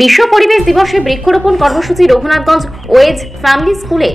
বিশ্ব পরিবেশ দিবসে বৃক্ষরোপণ কর্মসূচি রঘুনাথগঞ্জ ওয়েজ ফ্যামিলি স্কুলে।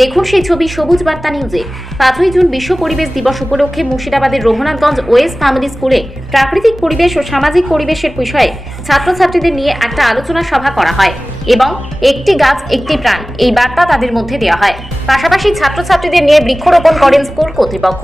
দেখুন সেই ছবি সবুজ বার্তা নিউজে। পাঁচই জুন বিশ্ব পরিবেশ দিবস উপলক্ষে মুর্শিদাবাদের রঘুনাথগঞ্জ ওয়েস ফ্যামিলি স্কুলে প্রাকৃতিক পরিবেশ ও সামাজিক পরিবেশের বিষয়ে ছাত্রছাত্রীদের নিয়ে একটা আলোচনা সভা করা হয় এবং একটি গাছ, একটি প্রাণ, এই বার্তা তাদের মধ্যে দেওয়া হয়। পাশাপাশি ছাত্রছাত্রীদের নিয়ে বৃক্ষরোপণ করেন স্কুল কর্তৃপক্ষ।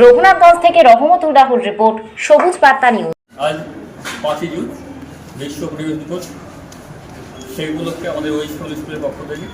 রঘুনাথগঞ্জ থেকে রহমতুল রাহুল রিপোর্ট, সবুজ বার্তা নিউজ। পাঁচই জুন বিশ্ব পরিবেশ দিবস। সেই উপলক্ষে আমাদের ওয়েস্ট স্কুল স্কুলের পক্ষ থেকে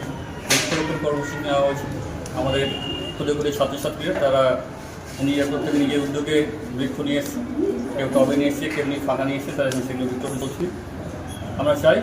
বৃক্ষরোপণ কর্মসূচি নেওয়া হয়েছে। আমাদের খুদে খুদে ছাত্রছাত্রীরা, তারা নিজের প্রত্যেকে নিজের উদ্যোগে বৃক্ষ নিয়ে এসছে। কেউ টবে নিয়ে এসছে, কেউ নিয়ে ফাঁকা নিয়ে এসছে, তারা সেগুলো বিতরণ করছি। আমরা চাই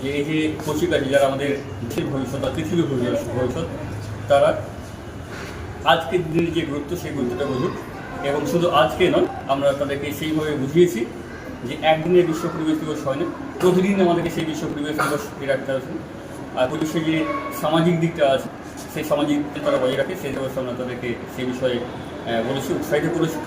যে এই যে কচিকাঠি যারা আমাদের দেশের ভবিষ্যৎ বা পৃথিবীর ভবিষ্যৎ ভবিষ্যৎ, তারা আজকের দিনের যে গুরুত্ব, সেই গুরুত্বটা বুঝুক। এবং শুধু আজকে নয়, আমরা তাদেরকে সেইভাবে বুঝিয়েছি যে একদিনের বিশ্ব পরিবেশ দিবস হয় না, প্রতিদিন আমাদেরকে সেই বিশ্ব পরিবেশ দিবস রাখতে হবে। আর পরিবেশের যে সামাজিক দিকটা আছে, সেই সামাজিক তারা বজায় রাখে, সেই ব্যবস্থা আমরা তাদেরকে সেই বিষয়ে বলেছি, উৎসাহিত করেছি।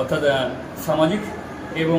অর্থাৎ সামাজিক এবং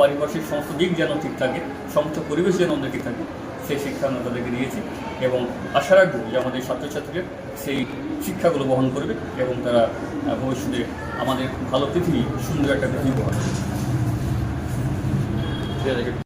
পারিপার্শ্বিক সমস্ত দিক যেন ঠিক থাকে, সমস্ত পরিবেশ যেন আমাদের ঠিক থাকে, সেই শিক্ষা আমরা তাদেরকে দিয়েছি এবং আশা রাখব যে আমাদের ছাত্রছাত্রীরা সেই শিক্ষাগুলো বহন করবে এবং তারা ভবিষ্যতে আমাদের ভালো পৃথিবী, সুন্দর একটা পৃথিবী বহন করবে। really good.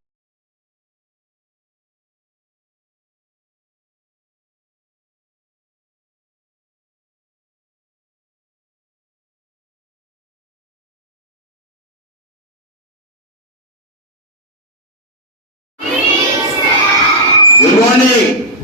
Good morning.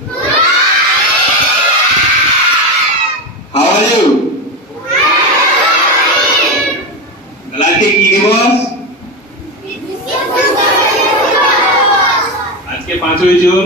How are you? Galactic universe. পাঁচই জুন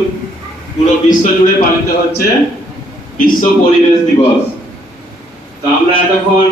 পুরো বিশ্ব জুড়ে পালিত হচ্ছে বিশ্ব পরিবেশ দিবস। তো আমরা এতক্ষণ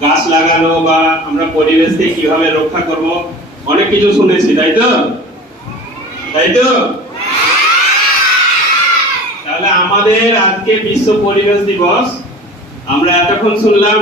গাছ লাগানো বা আমরা পরিবেশকে কীভাবে রক্ষা করব, অনেক কিছু শুনেছি, তাই তো? তাই তো? তাহলে আমাদের আজকে বিশ্ব পরিবেশ দিবস, আমরা এতক্ষণ শুনলাম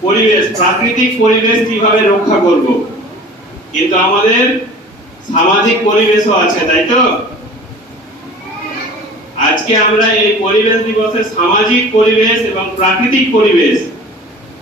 পরিবেশ, প্রাকৃতিক পরিবেশ কীভাবে রক্ষা করব। কিন্তু আমাদের সামাজিক পরিবেশও আছে, তাই তো? আজকে আমরা এই পরিবেশ দিবসে সামাজিক পরিবেশ এবং প্রাকৃতিক পরিবেশ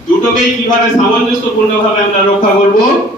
দুটোকেই কীভাবে সামঞ্জস্যপূর্ণভাবে আমরা রক্ষা করব,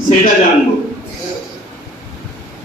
সেটা জানব।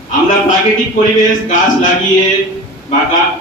আমরা প্রাকৃতিক পরিবেশ, গাছ লাগিয়ে বা গা-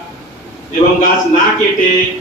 এবং গাছ না কেটে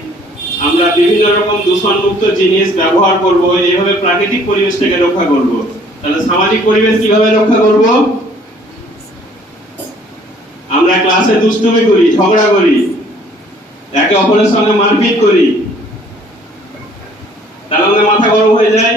আমরা বিভিন্ন রকম দূষণমুক্ত জিনিস ব্যবহার করব, এইভাবে প্রাকৃতিক পরিবেশটাকে রক্ষা করব। তাহলে সামাজিক পরিবেশ কীভাবে রক্ষা করব? আমরা ক্লাসে দুষ্টুমি করি, ঝগড়া করি, একে অপরের সঙ্গে মারপিট করি। তাহলে আমাদের মাথা গরম হয়ে যায়।